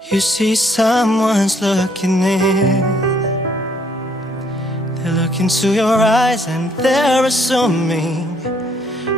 You see someone's looking in. They look into your eyes and they're assuming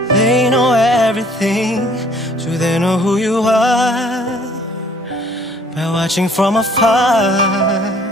They know everything. Do they know who you are? By watching from afar.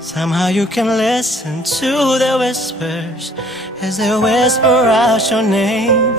Somehow you can listen to their whispers As they whisper out your name.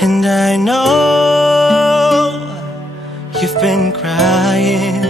And I know You've been crying.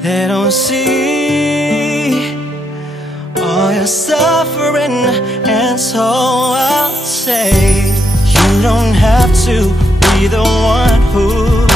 They don't see All your suffering. And so I'll say You don't have to be the one who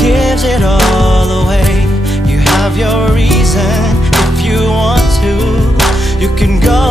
Gives it all away. You have your reason If you want to. You can go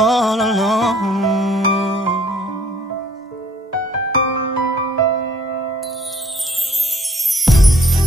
All alone.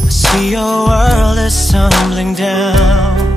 I see your world is tumbling down.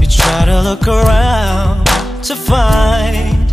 You try to look around to find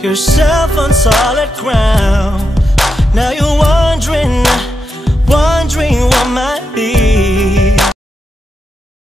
yourself on solid ground. Now you're wondering, wondering what might